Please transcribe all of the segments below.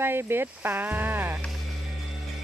ส่เบ็ดปลา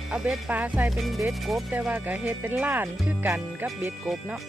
เอาเบ็ดปลาใส่เป็นเบ็ดกบ แต่ว่าก็เฮ็ดเป็นล้านคือกันกับเบ็ดกบเนาะ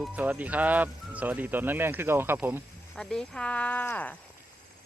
หัวหน้าพระสุขสวัสดีครับ สวัสดีตอนแรกๆคือเก่าครับ ผม สวัสดีค่ะ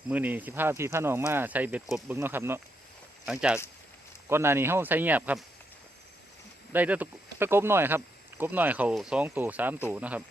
มือนี้สิพาพี่พาน้องมาใส่เบ็ดกบเบิ้งเนาะครับเนาะหลังจากก่อนหน้านี้เฮาใส่เงียบครับ ได้แต่ตะตะกบหน่อยครับ กบหน่อยเขาสองตัวสามตัวนะครับ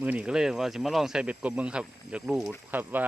มือนี้ก็เลยว่าสิมาลองใส่เบ็ดกบเบิ้งครับอยากรู้ครับว่า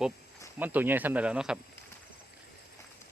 กบมันตัวใหญ่สันใดแล้วเนาะครับ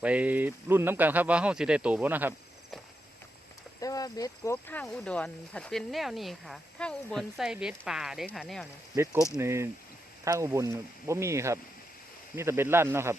ไปรุ่นน้ำกันครับว่าเฮาสิได้โตบ่นะครับแต่ ว่าเบ็ดกบทางอุดรผัดเป็นแนวนี้ค่ะทางอุบลใส่เบ็ดป่าเด้ค่ะแนวนี้เบ็ดกบในทางอุบลบ่มีครับ มีแต่เบ็ดลั่นเนาะครับ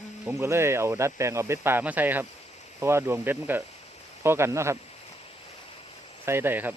อืผมก็เลยเอาดัดแปลงเอาเบ็ดปลามาใส่ครับ เพราะว่าดวงเบ็ดมันก็พอกันเนาะครับ ใส่ได้ครับ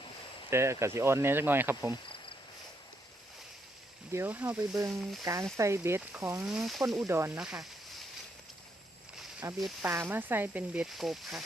แต่กสิอ่อนแหน่จักหน่อยครับ ผม เดี๋ยวเข้าไปเบิงการใส่เบ็ดของคนอุดรเนาะคะเอาเบ็ดป่ามาใส่เป็นเบ็ดกบค่ะ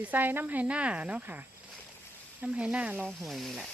สีใส่น้ำไฮหน้าเนาะค่ะ น้ำไฮหน้ารอหวยนี่แหละ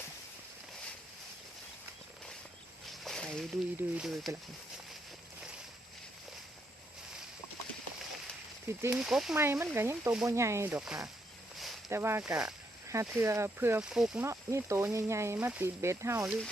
ใส่ดุยดุยดุยไปละที่จริงกบไม่มันก็ยังโตวบ่ใหญ่ดอกค่ะ แต่ว่ากะหาเทือเพื่อฟุกเนาะมีโตใหญ่ๆมาติดเบ็ดเฮาหรือ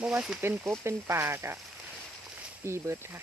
บ่ว่าสิเป็นกบเป็นปากะตีเบิดค่ะ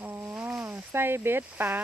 อ๋อใส่เบ็ดปลา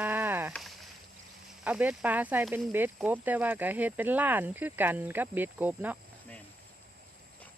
เอาเบ็ดปลาใส่เป็นเบ็ดกบ แต่ว่าก็เฮ็ดเป็นล้านคือกันกับเบ็ดกบเนาะแม่น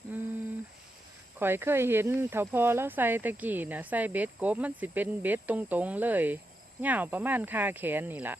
อืมข่อยเคยเห็นเถาพอแล้วใส่ตะกี้น่ะใส่เบ็ดกบมันสิเป็นเบ็ดตรงๆเลยยาวประมาณคาแขนนี่ล่ะ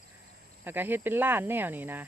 แล้วก็เฮ็ดเป็นล้านแนวนี่นะ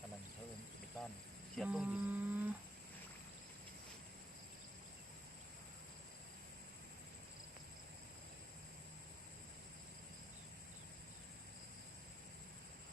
อันนั้นเขาเอิ้นเบ็ดลั่นเสียบลงดิน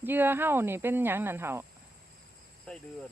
เหยื่อเฮานี่เป็นหยังนั่นเฮาใส่เดือน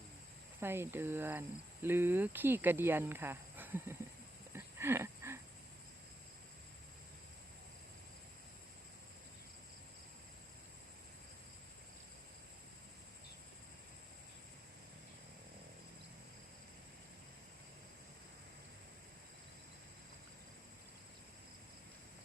ไส้เดือน หรือขี้กระเดียนค่ะ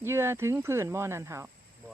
เหยื่อถึงผืนหม้อนั่นเฮา บ่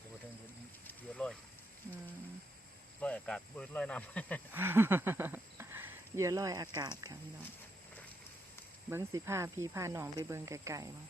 เดี๋ยวบ่ถึงเดือนลอย อืม ลอยอากาศบ่ลอยน้ำเหยื่อลอยอากาศค่ะพี่น้อง เบิ้งสิผ้าพี่ผ้าน้องไปเบิ้งไกลๆมั้ง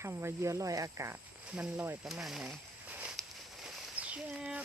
คำว่าเหยื่อลอยอากาศ มันลอยประมาณไหนแชบ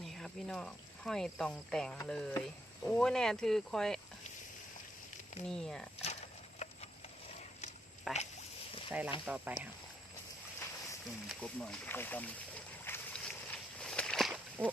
นี่ครับพี่น้องห้อยตองแต่งเลย โอ้ยแน่ถือคอยเนี่ยไป ใส่หลังต่อไปค่ะอืม กบหน่อยใส่ตโอ้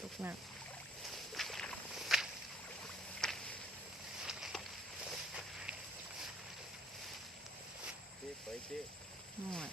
ตกหนักำเจ๊ไปเจ๊หน่อย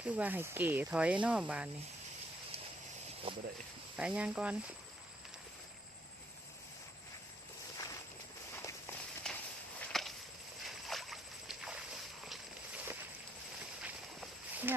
คือว่าให้เก๋ถอยเนอกบานนี่ก็บ่ได้ไปย่างก่อน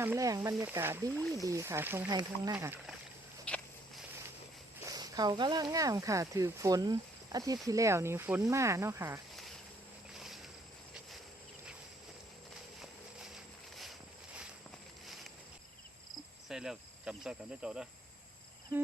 ามแรงบรรยากาศดีดีค่ะทงไฮทงหน้า เขาก็ล่างงามค่ะ ถือฝนอาทิตย์ที่แล้วนี่ฝนมาเนาะค่ะ ใส่แล้วจำใส่กันได้อเจ้าเด้อฮื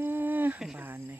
อบานนี่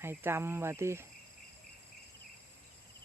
ให้จำว่าที่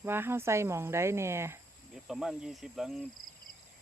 ว่าเฮาใส่หมองได้แน่เดี๋ยวประมาณ20หลัง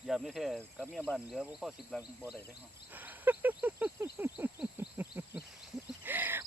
ยามนี้แท้กับเมียบ้านเหลือบ่พอ10หลังบ่ได้เด้อเฮา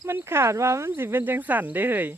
มันขาดว่ามันสิเป็นจังสันได้อเฮ้ย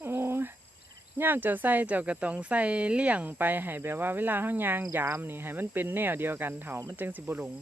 โอ้ยย่ามเจ้าใส่เจ้าก็ต้องใส่เลี่ยงไปให้แบบว่าเวลาเฮายางยามนี่ให้มันเป็นแนวเดียวกันเถามันจังสิบ่หลง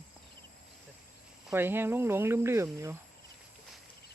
ข่อยแห้งหลงๆลืมๆอยู่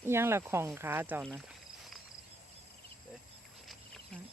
อิหยังละของขาเจ้านะ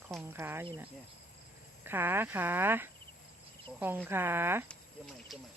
ของขาอยู่น่ะเนี่ย ขาขาของขาเจ้าใหม่เจ้าใหม่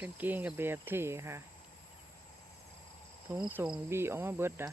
กางเกงกับแบบเท่ค่ะถุงส่งบีออกมาเบิดอะ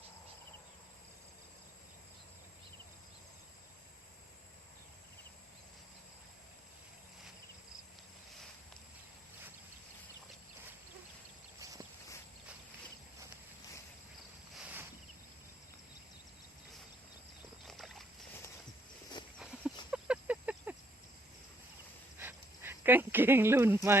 กางเกงรุ่นใหม่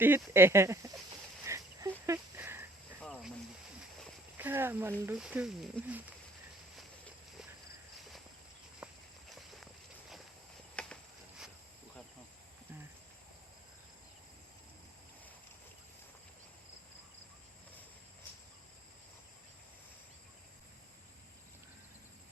ติดแอร์ข้ามันข้ามันลุกถึง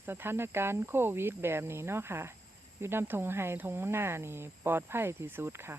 สถานการณ์โควิดแบบนี้เนาะค่ะ อยู่น้ำทงไฮทงหน้านี่ปลอดภัยที่สุดค่ะ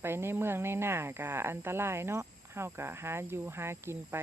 ไปในเมืองในหน้ากะอันตรายเนาะเฮากะหาอยู่หากินไป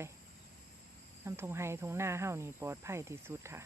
น้ำทงไฮทงหน้าเฮานี่ปลอดภัยที่สุดค่ะ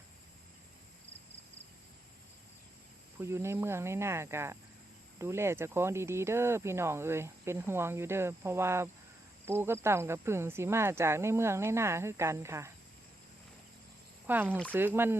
ผู้อยู่ในเมืองในหน้ากะดูแลเจ้าของดีๆ เด้อพี่น้องเอ้ยเป็นห่วงอยู่เด้อเพราะว่าปูกับต่ำกับผึ่งสีมาจากในเมืองในหน้าคือกันค่ะ ความหูซึกมัน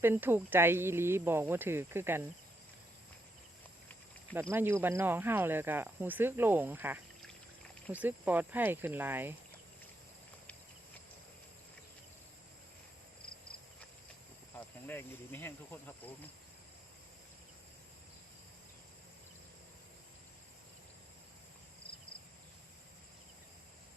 เป็นถูกใจอีหลีบอกว่าถือคือกัน บัดมาอยู่บ้านนองเฮาเลยก็หูซึกโล่งค่ะหูซึกปลอดภัยขึ้นหลายสุขภาพแข็งแรงอยู่ดีไม่แห้งทุกคนครับผม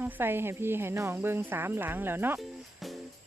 เฮาใส่ให้พี่ให้น้องเบิงสามหลังแล้วเนาะ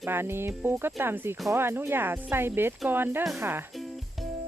บานนี้ปูกับตามสีขออนุญาตใส่เบ็ดก่อนเด้อค่ะ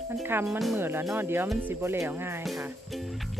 มันคำมันเหมือแล้วเนาะเดี๋ยวมันสิบ่แล้วง่ายค่ะ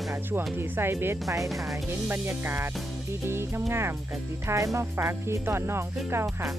ค่ะช่วงที่ใส่เบ็ดไปถ่ายเห็นบรรยากาศดีๆงามๆกับสีท้ายมาฝากพี่ตอนน้องคือเก่าค่ะ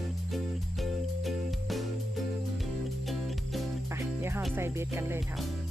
ไปเดี๋ยวเราใส่เบ็ดกันเลยเถอะ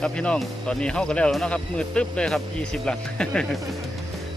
ครับพี่น้องตอนนี้เข้ากันแล้วเนาะครับ มือตึ๊บเลยครับยี่สิบหลัง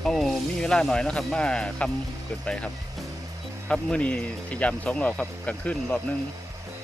เขามีเวลาหน่อยเนาะครับ มาคำเกินไปครับ ครับมื้อนี้ที่ยำสองรอบครับกลางคืนรอบหนึง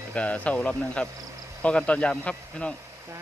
แล้วก็เช้ารอบหนึงครับพอกันตอนยำครับพี่น้องจ้า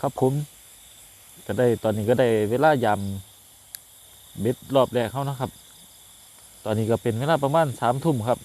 ครับผมก็ได้ตอนนี้ก็ได้เวลายำ เบ็ดรอบแรกเขานะครับ ตอนนี้ก็เป็นเวลาประมาณสามทุ่มครับ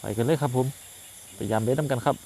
ไปกันเลยครับผมไปยำเบ็ดน้ำกันครับ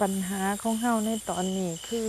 ปัญหาของเฮาในตอนนี้คือ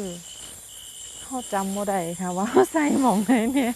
เฮาจำบ่ได้ค่ะว่าเฮาใส่หมองไหนเนี่ย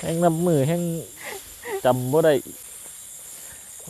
แห้งน้ำมือแห้งจำบ่ได้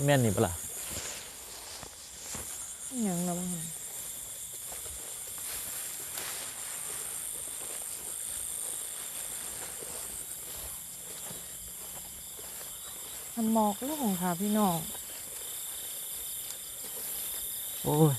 แม่นนี่ปะล่ะอหย่างละมั้ง มันหมอกลงค่ะพี่น้อง โอ้ย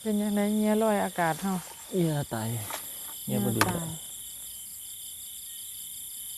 เป็นยังไงเงี้ยลอยอากาศเฮาเอียตายเนี่ยบ่ดีตาย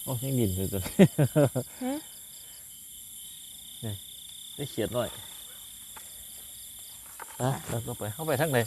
โอ้ยังดินอยู่ตัวหึได้เขียนหน่อยอะเราก็ไปเข้าไปทางไหน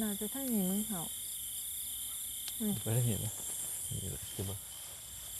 น่าจะท่านนี้มึงเขา ไปทางนี้นะนี่แหละคือบ่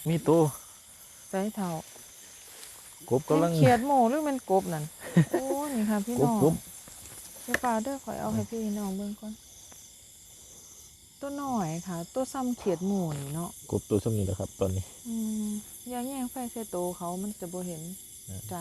มีตัวใส่เท่ากบกำลังเขียดโมหรือมันกบนั่นโอ้นี่ค่ะพี่กน้บองกบเดี๋ยวเปล่าเด้อขอยเอาให้พี่น้องเบิ่งก่อนตัวน้อยค่ะ ตัวซ้ำเขียดหมูนี่เนาะกบตัวช่วงนี้แหละครับ ตอนนี้ อืมอยาแย่งไฟใส่โตวเขามันจะบ่เห็นนะจ้ะ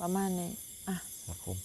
ประมาณนี้อะครับผม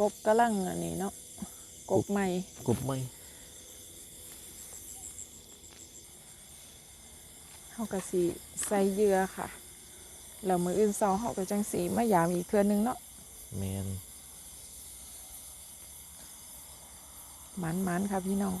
กบกระลังอันนี้เนาะกบใหม่กบไหมเฮาก็สิใส่เหยื่อค่ะแล้วมื้ออื่นเช้าเฮาก็จังสีมายามอีกเทื่อนึงเนาะแมนหมันๆค่ะพี่น้อง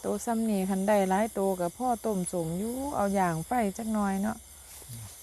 โตซ้ำนี่คันได้หลายโตกับพ่อต้มสมอยู่เอาอย่างไฟจักหน่อยเนาะ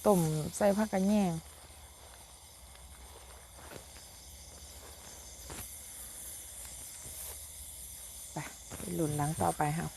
ต้มใส่ผักกระแยงไปไป หลุนหลังต่อไปค่ะ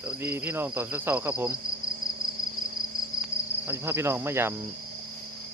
สวัสดีพี่น้องตอนเช้าๆครับผมวันนี้พาพี่น้องมายาม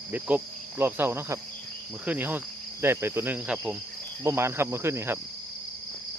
เบ็ดกบรอบเช้าเนาะครับ เมื่อคืนนี้เขาได้ไปตัวหนึ่งครับ ผมบ่หมานครับเมื่อคืนนี้ครับ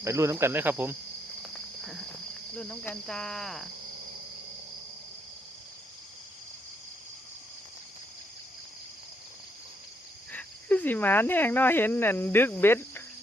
ไปรุ่นน้ำกันเลยครับ ผมรุ่นน้ำกันจ้า สีหมานแห้งเนาะเห็นนั่นดึกเบ็ด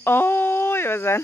โอ้ยว่าสัน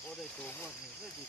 โอ้ได้ตัวมากนี่เลยดิ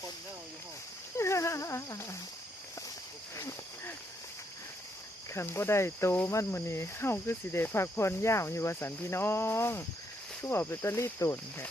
คนแล้วอยู่ห้องขันบ่ได้โตมันมื้อนี้เฮาคือสิได้พักผ่อนยาวอยู่ว่าสันพี่น้องคือว่าเป็นตะลี่ตนแท้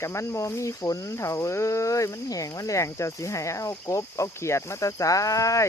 กะมันบ่มีฝนเถาเอ้ย มันแห้งมันแล้งเจ้าสิให้เอากบ เอาเขียดมาแตะซาย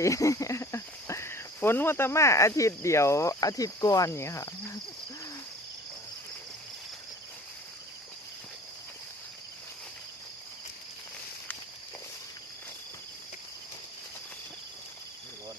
ฝนว่าแตะมาอาทิตย์เดียว อาทิตย์ก่อนนี่ค่ะร้อน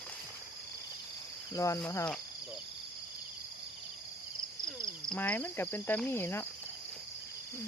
ร้อนบ่เฮาร้อนไม้มันก็เป็นตะมีเนาะ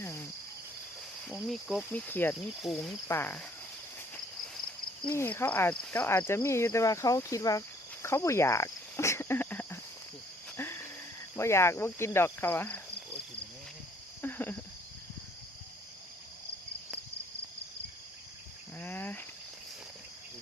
นั่งบ่ มีกบมีเขียดมีปูมีป่า นี่เขาอาจเขาอาจจะมีอยู่แต่ว่าเขาคิดว่าเขาบ่อยากบ่อยากบ่กินดอกเขาอะโอ้ยสิแม่อ่า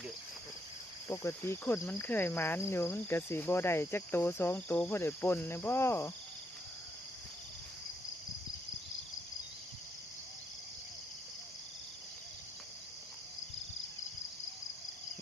เยอะปกติคนมันเคยหมานอยู่มันก็สิบ่ได้จักโตสองโตพอได้ปนเนี่ยบ่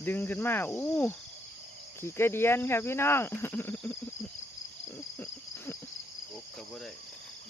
ดึงขึ้นมา อู้ขี่กระเดียนค่ะพี่น้องกบกับบ่ได้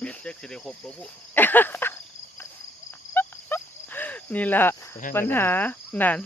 เม็ดแจ็คสิได้ครบบ่บุนี่ละปัญหานั่น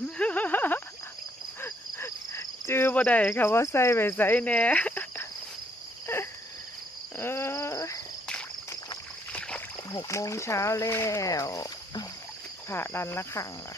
จื้อบ่ได้ค่ะว่าใส่ไปใส่แหน่เออหกโมงเช้าแล้วผ่ารันละครั้งล่ะ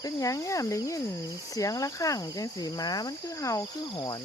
เป็นยังเนี่ยได้ยินเสียงละครังจังสีม้ามันคือเห่าคือหอน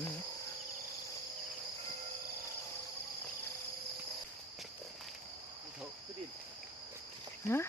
ฮะ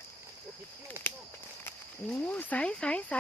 โอ้ใสใสใส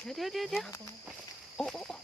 เดี๋ยวเดี๋ยวเดี๋ยวเดี๋ยวโอ้โอ้โอ้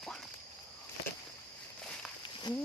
โอ้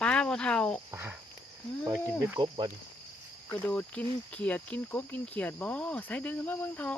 ปลาบ่เท่าปลากินเม็ดกบบัดนี้ กระโดดกินเขียดกินกบกินเขียดบ่ใส่ดึงขึ้นมาเบิ่งเท่า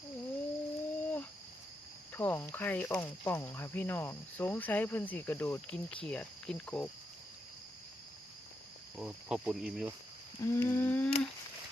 โอ้ท้องไข่อ่องป่องค่ะพี่น้อง สงสัยเพิ่นสิกระโดดกินเขียดกินกบ โอ้พอปนอิ่มอยู่อืม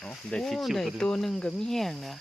เนาะได้โอ้คิดคิวได้ตัวหนึงตัวหนึ่งกับมีแห้งนะ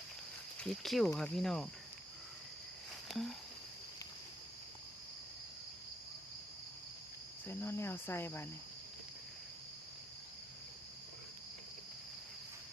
พิษคิ้วค่ะพี่น้องอื้อใส่นอนแนวใส่บานนี่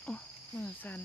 โอ้มือสั่น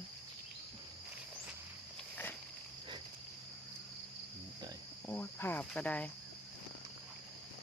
ได้โอ้ยภาพก็ได้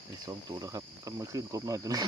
ได้สองตัวแล้วครับ ก็มาขึ้นกบน้อยตัวหนึง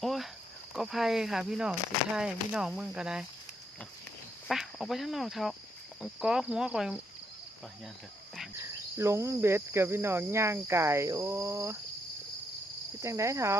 โอ้ยก็ไพ่ค่ะ พี่น้องสิไทยพี่น้องมึงก็ได้ไปออกไปข้างนอกเถอะก็หัวก่อนไปย่างครับ หลงเบ็ดกับพี่น้องย่างไก่ โอ้พี่จังได้เท้า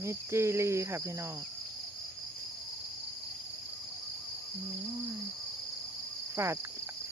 มิจีรีค่ะพี่น้องฝาด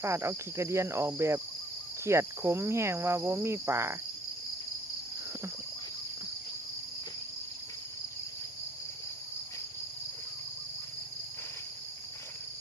ฝาดเอาขีกระเดียนออกแบบเขียดขมแห้งว่าบ่มีป่า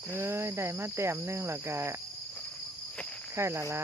เอ้ย ได้มาแต้มนึงแล้วก็ ใช่ละละ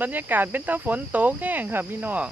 บรรยากาศเป็นตาฝนตกแห้งค่ะพี่น้อง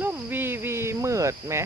ร่มวีวีเมือดไหม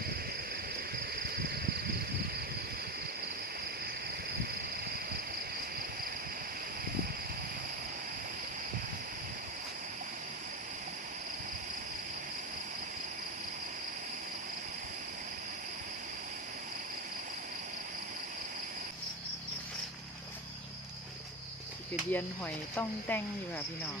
เดียนหอยต้องแต่งอยู่ค่ะพี่น้อง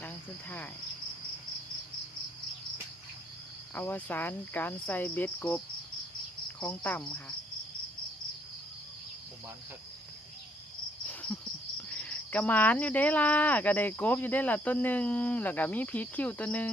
หลังสุดท้าย อวสานการใส่เบ็ดกบของต่ำค่ะประมาณครับกระหมานอยู่ได้ล่ะกระไดกบอยู่ได้ล่ะตัวหนึ่งแล้วก็มีพีชคิวตัวหนึ่ง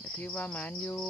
ก็ถือว่าหมานอยู่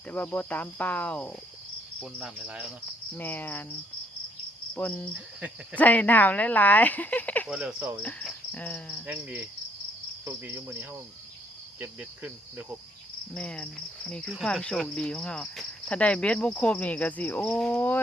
แต่ว่าโบตามเป้าปนน้ำหลายๆเอาเนาะแมน ปนใส่น้ำหลายว่าเร็วเศร้าอยู่ๆเออยังดีโชคดีอยู่มื้อนี้เฮาเก็บเบ็ดขึ้นได้ครบแมนนี่คือความโชคดีของเขาถ้าได้เบ็ดบุคครบนี่ก็สิโอ้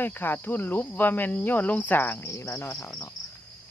ย ขาดทุนลุบว่าแมันโยนลงสางอีกแล้วเนาะเท่าเนาะ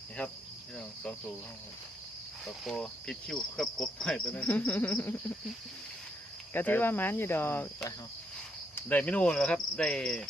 นี่ครับพี่น้องสองตัวเฮาตะโกพิษคิวกับกบหน่อยตัวนึงก็ถือว่ามันอยู่ดอก ไปเฮาได้เมนูแล้วครับ ได้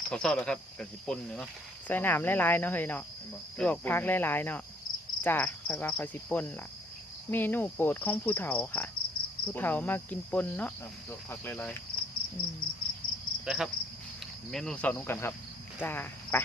ข้าวซอยแล้วครับกับสิป่นเนี่ยเนาะ ใส่น้ำหลายๆเนาะเฮ้ยเนาะเห็นบ่ลวกพักหลายๆเนาะจ้าคอยว่าคอยสิป่นล่ะ เมนูโปรดของผู้เฒ่าค่ะ ผู้เฒ่ามากินปนเนาะน้ำลวกพักหลายอืมๆได้ครับ เมนูสอนนุ่มกันครับ จ้าไป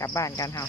กลับบ้านกันเฮา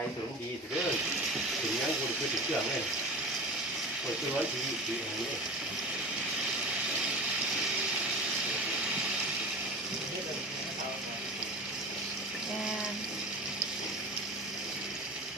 าทั้งใดถึงดีถึงเรื่องถึงยังคุณคือถึงเครื่องเลยเปิดตัวไว้ทีทีอย่างนี้แอน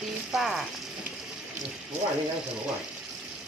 ตีฝ้าเมื่อวานนี้ยังสนุกอะ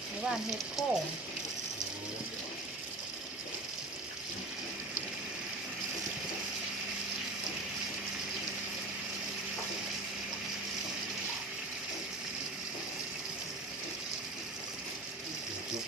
หรือว่าเฮ็ดโค้ง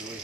ด้วย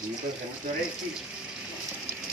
ดีต้องเห็นตัวเล็กที่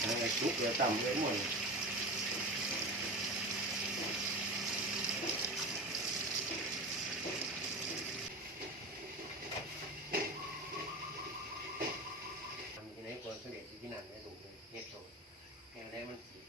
ทางไอ้ชุบเดี๋ยต่ำเลยหมดทำที่ไหนคนเสด็จที่นันไม่ถูกเลยเฮ็ดโตแค่ได้มันสี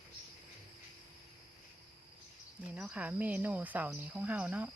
นี่เนาะค่ะ เมนูเสาร์นี้ของเฮาเนาะ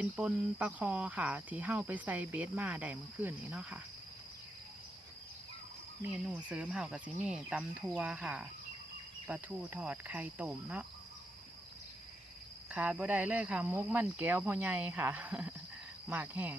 เป็นปนปลาคอค่ะ ที่เฮาไปใส่เบสมาได้เมื่อคืนนี้เนาะค่ะ เมนูเสริมเฮากับสิมีตำทัวค่ะปลาทูทอดไข่ต้มเนาะขาดบ่ได้เลยค่ะมุกมันแก้วพ่อใหญ่ค่ะหมากแห้ง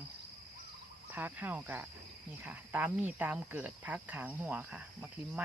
พักเฮากะนี่ค่ะ ตามมีตามเกิดพักขางหัวค่ะมักลิมไหม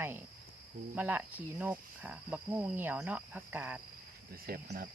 มะละขีนกค่ะ บักงูเหงียวเนาะผักกาดเดี๋ยวเสียบขนาด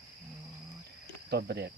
ต้นประเด็ก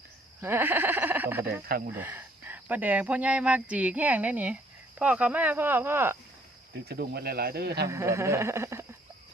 ต้นประเด็กทางอุดมประแดงพ่อใหญ่มากจีกแห้งได้นี่พ่อเขามาพ่อพ่อตึกสะดุ้งไว้หลายๆเด้อทางอุดมเด้อ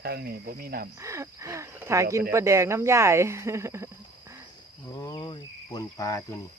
ทางนี้บ่มีน้ำถ่ายกินประแดงน้ำยายโอ้ยปนปลาตัวนี้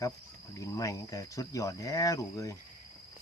ครับดินใหม่ก็สุดยอดแล้วลูกเอ้ย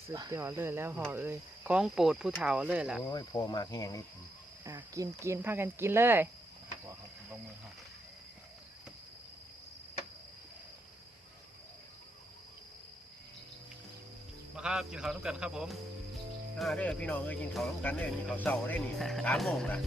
สุดยอดเลยแล้วพ่อเอ้ยของโปรดผู้เฒ่าเลยล่ะโอ้ยพอมากแห้งเลยอะกินกินพากันกินเลยคกว่าครับลงมือครับมาครับ กินข้าวน้ำกันครับผมอ่าเด้อพี่น้องเอ้ยกินข้าวน้ำกันเด้อนี่ข้าวเช้าได้นี่สามโมงละ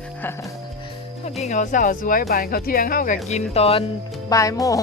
เมื่อกี้เขาวเสาสวยบานเขาวเที่ยงเข้ากับกินตอนบ่ายโมง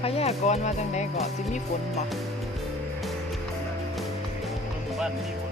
พยากรณ์มาจังไดก่อนสิมีฝนบ่หมู่บ้านไม่มีฝนมัน